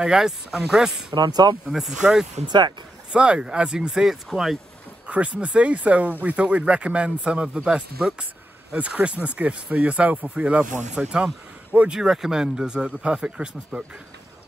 Hey guys, I'm Chris. And I'm Tom. And this is Growth from Tech. So, as you can see, it's quite Christmassy, so we thought we'd recommend some of the best books as Christmas gifts for yourself or for your loved ones. So, Tom, what would you recommend as a, the perfect Christmas book?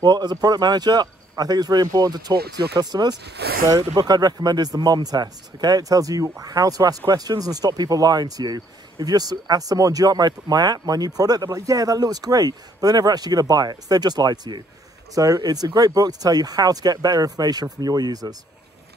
Well, as a product manager, I think it's really important to talk to your customers. So the book I'd recommend is the Mom Test. Okay, it tells you how to ask questions and stop people lying to you. If you just ask someone, do you like my, my app, my new product? They'll be like, yeah, that looks great. But they're never actually going to buy it. So they've just lied to you. So it's a great book to tell you how to get better information from your users.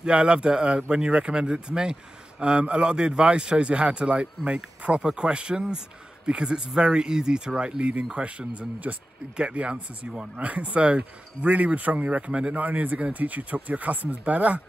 Yeah, I loved it uh, when you recommended it to me. Um, a lot of the advice shows you how to like make proper questions because it's very easy to write leading questions and just get the answers you want, right? So really would strongly recommend it. Not only is it going to teach you to talk to your customers better,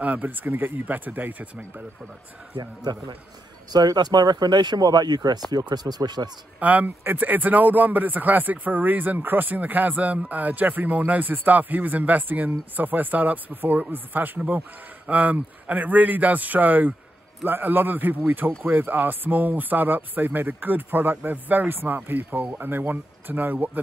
uh, but it's going to get you better data to make better products. Yeah, so, definitely. So that's my recommendation. What about you, Chris, for your Christmas wish list? Um, it's it's an old one, but it's a classic for a reason. Crossing the Chasm. Uh, Geoffrey Moore knows his stuff. He was investing in software startups before it was fashionable, um, and it really does show like a lot of the people we talk with are small startups. They've made a good product. They're very smart people and they want to know what the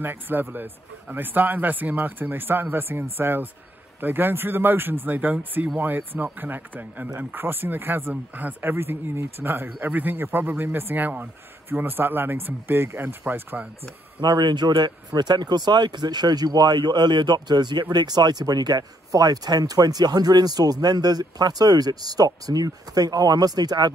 next level is. And they start investing in marketing. They start investing in sales. They're going through the motions and they don't see why it's not connecting. And, and crossing the chasm has everything you need to know, everything you're probably missing out on if you want to start landing some big enterprise clients. Yeah. And I really enjoyed it from a technical side because it showed you why your early adopters, you get really excited when you get 5, 10, 20, 100 installs and then there's, it plateaus, it stops and you think, oh, I must need to add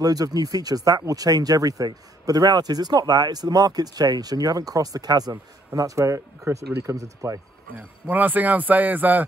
loads of new features. That will change everything. But the reality is it's not that, it's that the market's changed and you haven't crossed the chasm. And that's where, Chris, it really comes into play. Yeah. One last thing I'll say is uh,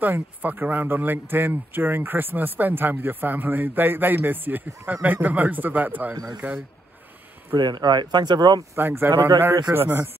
don't fuck around on LinkedIn during Christmas. Spend time with your family. They, they miss you. Make the most of that time, okay? Brilliant. All right. Thanks, everyone. Thanks, everyone. Merry Christmas. Christmas.